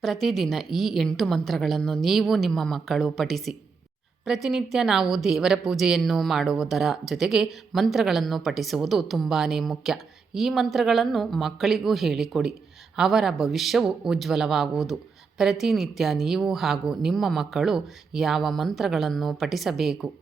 ಪ್ರತಿದಿನ ಈ ಎಂಟು ಮಂತ್ರಗಳನ್ನು ನೀವು ನಿಮ್ಮ ಮಕ್ಕಳು ಪಠಿಸಿ. ಪ್ರತಿನಿತ್ಯ ನಾವು ದೇವರ ಪೂಜೆಯನ್ನು ಮಾಡುವುದರ ಜೊತೆಗೆ ಮಂತ್ರಗಳನ್ನು ಪಠಿಸುವುದು ತುಂಬಾ ಮುಖ್ಯ. ಈ ಮಂತ್ರಗಳನ್ನು ಮಕ್ಕಳಿಗೂ ಹೇಳಿಕೊಡಿ. ಅವರ ಭವಿಷ್ಯವು ಉಜ್ವಲವಾಗುವುದು. ಪ್ರತಿನಿತ್ಯ ನೀವು ಹಾಗೂ ನಿಮ್ಮ ಮಕ್ಕಳು ಯಾವ ಮಂತ್ರಗಳನ್ನು ಪಠಿಸಬೇಕು?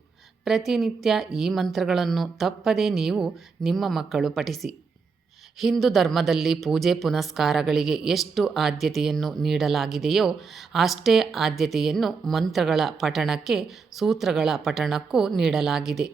ಪ್ರತಿನಿತ್ಯ ಈ ಮಂತ್ರಗಳನ್ನು ತಪ್ಪದೇ ನೀವು ನಿಮ್ಮ ಮಕ್ಕಳು ಪಠಿಸಿ. ಹಿಂದೂ ಧರ್ಮದಲ್ಲಿ ಪೂಜೆ ಪುನಸ್ಕಾರಗಳಿಗೆ ಎಷ್ಟು ಆದ್ಯತೆಯನ್ನು ನೀಡಲಾಗಿದೆಯೋ ಅಷ್ಟೇ ಆದ್ಯತೆಯನ್ನು ಮಂತ್ರಗಳ ಪಠಣಕ್ಕೆ, ಸೂತ್ರಗಳ ಪಠಣಕ್ಕೂ ನೀಡಲಾಗಿದೆ.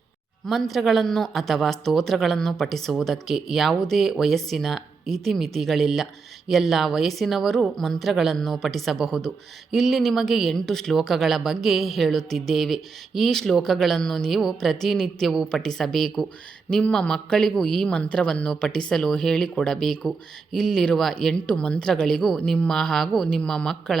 ಮಂತ್ರಗಳನ್ನು ಅಥವಾ ಸ್ತೋತ್ರಗಳನ್ನು ಪಠಿಸುವುದಕ್ಕೆ ಯಾವುದೇ ವಯಸ್ಸಿನ ಇತಿಮಿತಿಗಳಿಲ್ಲ. ಎಲ್ಲ ವಯಸ್ಸಿನವರೂ ಮಂತ್ರಗಳನ್ನು ಪಠಿಸಬಹುದು. ಇಲ್ಲಿ ನಿಮಗೆ ಎಂಟು ಶ್ಲೋಕಗಳ ಬಗ್ಗೆ ಹೇಳುತ್ತಿದ್ದೇವೆ. ಈ ಶ್ಲೋಕಗಳನ್ನು ನೀವು ಪ್ರತಿನಿತ್ಯವೂ ಪಠಿಸಬೇಕು. ನಿಮ್ಮ ಮಕ್ಕಳಿಗೂ ಈ ಮಂತ್ರವನ್ನು ಪಠಿಸಲು ಹೇಳಿಕೊಡಬೇಕು. ಇಲ್ಲಿರುವ ಎಂಟು ಮಂತ್ರಗಳಿಗೂ ನಿಮ್ಮ ಹಾಗೂ ನಿಮ್ಮ ಮಕ್ಕಳ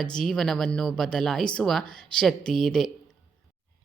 ಜೀವನವನ್ನು ಬದಲಾಯಿಸುವ ಶಕ್ತಿಯಿದೆ.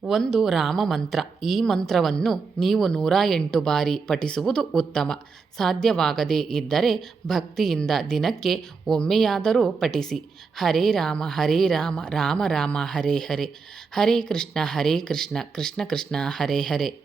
ಒಂದು ರಾಮ ಮಂತ್ರ. ಈ ಮಂತ್ರವನ್ನು ನೀವು ನೂರ ಎಂಟು ಬಾರಿ ಪಠಿಸುವುದು ಉತ್ತಮ. ಸಾಧ್ಯವಾಗದೇ ಇದ್ದರೆ ಭಕ್ತಿಯಿಂದ ದಿನಕ್ಕೆ ಒಮ್ಮೆಯಾದರೂ ಪಠಿಸಿ. ಹರೇ ರಾಮ ಹರೇ ರಾಮ ರಾಮ ರಾಮ, ಹರೇ ಹರೇ. ಹರೇ ಕೃಷ್ಣ ಹರೇ ಕೃಷ್ಣ ಕೃಷ್ಣ ಕೃಷ್ಣ, ಹರೇ ಹರೇ.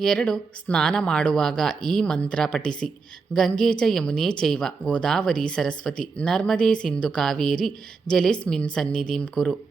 ಎರಡು, ಸ್ನಾನ ಮಾಡುವಾಗ ಈ ಮಂತ್ರ ಪಠಿಸಿ. ಗಂಗೇಚ ಚ ಯಮುನೆ ಚೈವ, ಗೋದಾವರಿ ಸರಸ್ವತಿ, ನರ್ಮದೇ ಸಿಂಧು ಕಾವೇರಿ, ಜಲೇಸ್ಮಿನ್ ಸನ್ನಿಧಿಂ ಕುರು.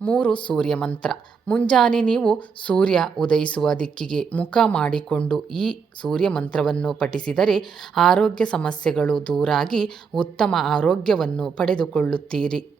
ಮೂರು ಸೂರ್ಯ ಮಂತ್ರ. ಮುಂಜಾನೆ ನೀವು ಸೂರ್ಯ ಉದಯಿಸುವ ದಿಕ್ಕಿಗೆ ಮುಖ ಮಾಡಿಕೊಂಡು ಈ ಸೂರ್ಯ ಮಂತ್ರವನ್ನು ಪಠಿಸಿದರೆ ಆರೋಗ್ಯ ಸಮಸ್ಯೆಗಳು ದೂರಾಗಿ ಉತ್ತಮ ಆರೋಗ್ಯವನ್ನು ಪಡೆದುಕೊಳ್ಳುತ್ತೀರಿ.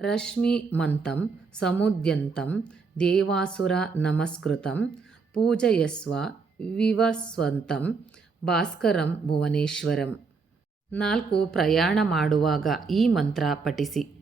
ರಶ್ಮಿ ಮಂತಂ ಸಮುದ್ಯಂತಂ ದೇವಾಸುರ ನಮಸ್ಕೃತಂ ಪೂಜಯಸ್ವ ವಿವಸ್ವಂತಂ ಭಾಸ್ಕರಂ ಭುವನೇಶ್ವರಂ. ನಾಲ್ಕು ಪ್ರಯಾಣ ಮಾಡುವಾಗ ಈ ಮಂತ್ರ ಪಠಿಸಿ.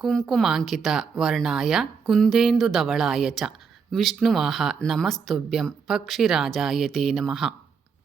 ಕುಂಕುಮಾಂಕಿತ ವರ್ಣಾಯ ಕುಂದೇಂದುಧವಳಾಯ ಚ. ವಿಷ್ಣುವಾಹ ನಮಸ್ತುಭ್ಯಂ ಪಕ್ಷಿರಾಜಾಯ ತೇ ನಮಃ.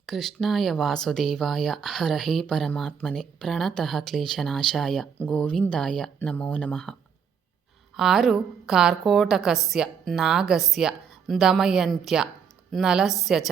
ಕೃಷ್ಣಾಯ ವಾಸುದೇವಾಯ ಹರಹೇ ಪರಮಾತ್ಮನೆ ಪ್ರಣತಃ ಕ್ಲೇಶನಾಶಾಯ ಗೋವಿಂದಾಯ ನಮೋ ನಮಃ. ಆರು ಕಾರ್ಕೋಟಕಸ್ಯ ನಾಗಸ್ಯ ದಮಯಂತ್ಯ ನಲಸ್ಯ ಚ.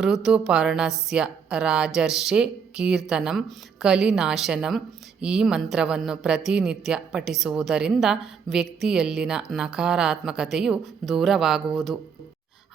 ಋತುಪರ್ಣಸ್ಯ ರಾಜರ್ಷೆ ಕೀರ್ತನಂ ಕಲಿನಾಶನಂ ಈ ಮಂತ್ರವನ್ನು ಪ್ರತಿನಿತ್ಯ ಪಠಿಸುವುದರಿಂದ ವ್ಯಕ್ತಿಯಲ್ಲಿನ ನಕಾರಾತ್ಮಕತೆಯು ದೂರವಾಗುವುದು.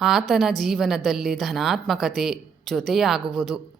ಆತನ ಜೀವನದಲ್ಲಿ ಧನಾತ್ಮಕತೆ ಜೊತೆಯಾಗುವುದು.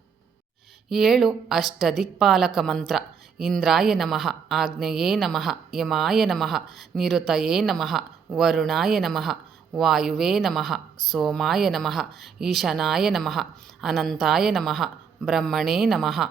ಏಳು ಅಷ್ಟದಿಕ್ಪಾಲಕ ಮಂತ್ರ. ಇಂದ್ರಾಯ ನಮಃ ಆಗ್ನೇಯೇ ನಮಃ, ಯಮಾಯ ನಮಃ, ನಿರುತಯೇ ನಮಃ, ವರುಣಾಯ ನಮಃ ವಾಯುವೇ ನಮಃ, ಸೋಮಾಯ ನಮಃ, ಈಶನಾಯ ನಮಃ, ಅನಂತಾಯ ನಮಃ, ಬ್ರಹ್ಮಣೇ ನಮಃ.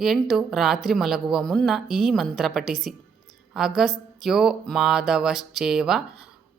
ಎಂಟು, ರಾತ್ರಿ ಮಲಗುವ ಮುನ್ನ ಈ ಮಂತ್ರ ಪಠಿಸಿ. ಅಗಸ್ತ್ಯೋ ಮಾಧವಶ್ಚೇವ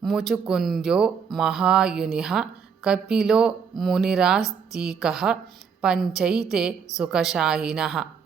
ಮುಚುಕುಂದ್ಯೋ ಮಹಾಯುನಿಹ ಕಪಿಲೋ ಮುನಿರಾಸ್ತೀಕ ಪಂಚೈತೆ ಸುಖಶಾಹಿನಃ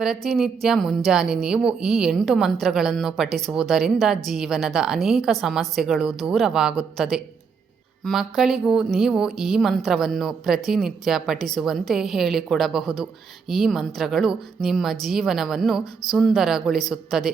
ಪ್ರತಿನಿತ್ಯ ಮುಂಜಾನೆ ನೀವು ಈ ಎಂಟು ಮಂತ್ರಗಳನ್ನು ಪಠಿಸುವುದರಿಂದ ಜೀವನದ ಅನೇಕ ಸಮಸ್ಯೆಗಳು ದೂರವಾಗುತ್ತದೆ. ಮಕ್ಕಳಿಗೂ ನೀವು ಈ ಮಂತ್ರವನ್ನು ಪ್ರತಿನಿತ್ಯ ಪಠಿಸುವಂತೆ ಹೇಳಿಕೊಡಬಹುದು. ಈ ಮಂತ್ರಗಳು ನಿಮ್ಮ ಜೀವನವನ್ನು ಸುಂದರಗೊಳಿಸುತ್ತದೆ.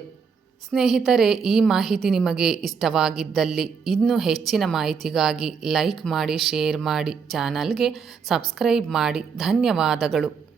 ಸ್ನೇಹಿತರೆ, ಈ ಮಾಹಿತಿ ನಿಮಗೆ ಇಷ್ಟವಾಗಿದ್ದಲ್ಲಿ ಇನ್ನೂ ಹೆಚ್ಚಿನ ಮಾಹಿತಿಗಾಗಿ ಲೈಕ್ ಮಾಡಿ, ಶೇರ್ ಮಾಡಿ, ಚಾನಲ್ಗೆ ಸಬ್ಸ್ಕ್ರೈಬ್ ಮಾಡಿ. ಧನ್ಯವಾದಗಳು.